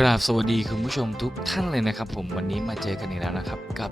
กราบสวัสดีคุณผู้ชมทุกท่านเลยนะครับผมวันนี้มาเจอกันอีกแล้วนะครับ กับ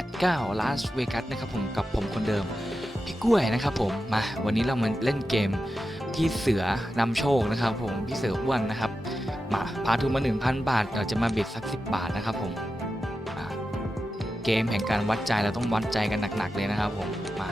789 Las Vegas นะครับผมกับผมคนเดิม พี่กล้วยนะครับผมมาวันนี้เรามาเล่นเกมพี่เสือนำโชคนะครับผมพี่เสืออ้วนนะครับ มาพาทุนมา 1,000 บาท เราจะมาเบ็ดสัก 10 บาทนะครับผมเกมแห่งการวัดใจเราต้องวัดใจกันหนักๆเลยนะครับผมมา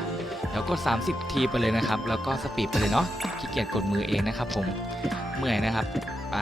แล้วก็ 30 ทีไปเลยนะครับ แล้วก็สปีดไปเลยเนาะขี้เกียจกดมือเองนะครับผมเมื่อยนะครับไป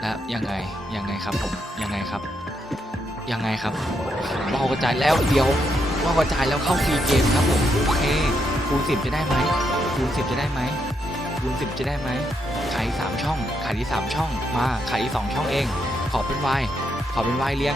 แล้วยังไงยังไงครับผมยังไงครับ ยังไงครับว่าวกระจายแล้วเดียวว่าวกระจายแล้วเข้าฟรีเกมครับผมโอเคคูณสิบจะได้ไหมคูณสิบจะได้ไหมคูณสิบจะได้ไหมขายสามช่องขายที่สามช่องมาขายที่สองช่องเอง ขอเป็นวายขอเป็นวายเลี้ยง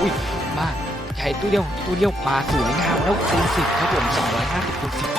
อุ้ยมาใช้ตัวเดียวตัวเดียวมาสวยงามแล้วคูณสิบครับผมสองร้อยห้าสิบคูณสิบ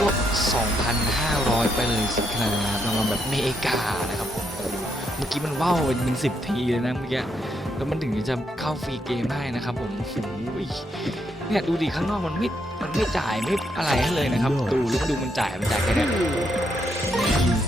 ก็ 2,500 ไปเลยสิครับรางวัลแบบเมกานะครับผมโอ้โหเมื่อกี้มันว่าวเป็นสิบทีเลยนะเมื่อกี้แล้วมันถึงจะเข้าฟรีเกมได้นะครับผมโอ้โหเนี่ยดูดิข้างนอกมันไม่มันไม่จ่ายไม่อะไรให้เลยนะครับ ดูแล้วก็ดูมันจ่ายมันจ่ายแค่เนี้ย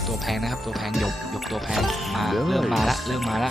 ตัวแพงนะครับตัวแพงหยกหยกตัวแพงมาเริ่มมาละเริ่มมาละ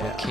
โอเค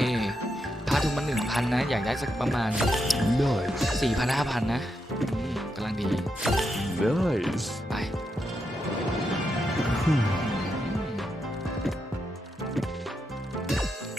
พาทุนมา1,000นะ อยากได้สักประมาณ Nice. 4,000 5,000นะอืมกำลั งดี Nice. ไป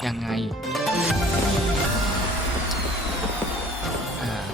ยังไง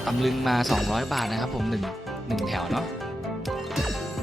ตำลึงมา 200 บาทนะครับผมหนึ่งหนึ่งแถวเนาะ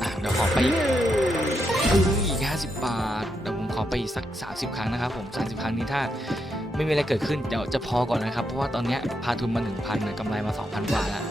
อะเดี๋ยวขอไปอีก50 บาท เดี๋ยวผมขอไปอีกสัก 30 ครั้งนะครับผม 30 ครั้งนี้ถ้าไม่มีอะไรเกิดขึ้น เดี๋ยวจะพอก่อนนะครับ เพราะว่าตอนนี้พาทุนมา 1,000นกำไรมา 2,000 กว่าแล้ว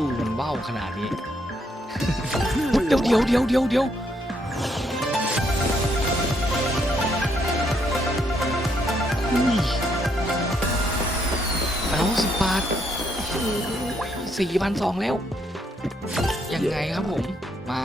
ดูมันว่าวขนาดนี้ เดี๋ยวเดี๋ยวเดี๋ยวเดี๋ยวเดี๋ยวอุ้ยแปดร้อยสิบบาทสี่พันสองแล้ว ยังไงครับผม มา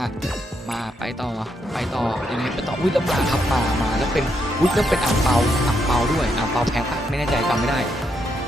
มาไปต่อ ไปต่อ ยังไงไปต่ออุ้ยแล้วมาครับมา มา แล้วเป็นอุ้ยแล้วเป็นอ่างเปาอ่างเปาด้วยอ่างเปาแพงปะไม่แน่ใจจำไม่ได้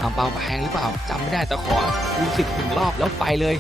อ่างเปาแพงหรือเปล่าจำไม่ได้แต่ขอคูณสิบถึงรอบแล้วไปเลย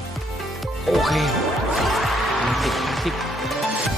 โอเคสิบสิบ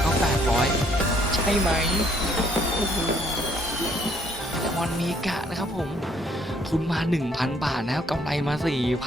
เข้าแปดร้อยใช่ไหมแต่มอนมีกะนะครับผมทุนมา 1,000 บาทนะครับกำไรมา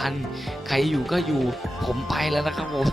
4,000 ใครอยู่ก็อยู่ผมไปแล้วนะครับผม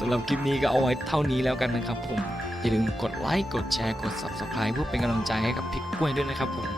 สำหรับคลิปนี้ก็เอาไว้เท่านี้แล้วกันนะครับผม อย่าลืมกดไลค์ กดแชร์ กด Subscribe เพื่อเป็นกำลังใจให้กับพี่กล้วยด้วยนะครับผม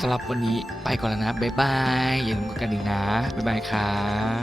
สำหรับวันนี้ไปก่อนแล้วนะ บ๊ายบาย อย่าลืมกดกระดิ่งนะ บ๊ายบายครั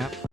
บ